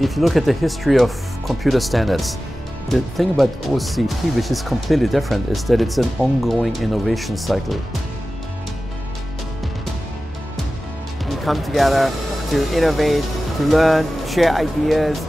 If you look at the history of computer standards, the thing about OCP, which is completely different, is that it's an ongoing innovation cycle. We come together to innovate, to learn, share ideas.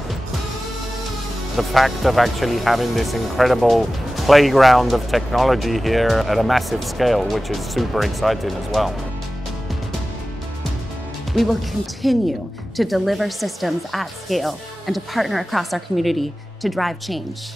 The fact of actually having this incredible playground of technology here at a massive scale, which is super exciting as well. We will continue to deliver systems at scale and to partner across our community to drive change.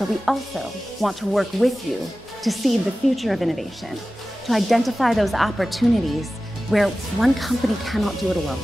But we also want to work with you to see the future of innovation, to identify those opportunities where one company cannot do it alone.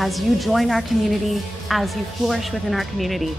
As you join our community, as you flourish within our community,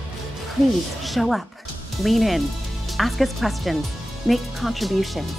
please show up, lean in, ask us questions, make contributions.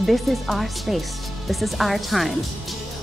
This is our space. This is our time.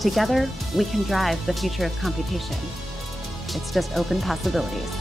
Together, we can drive the future of computation. It's just open possibilities.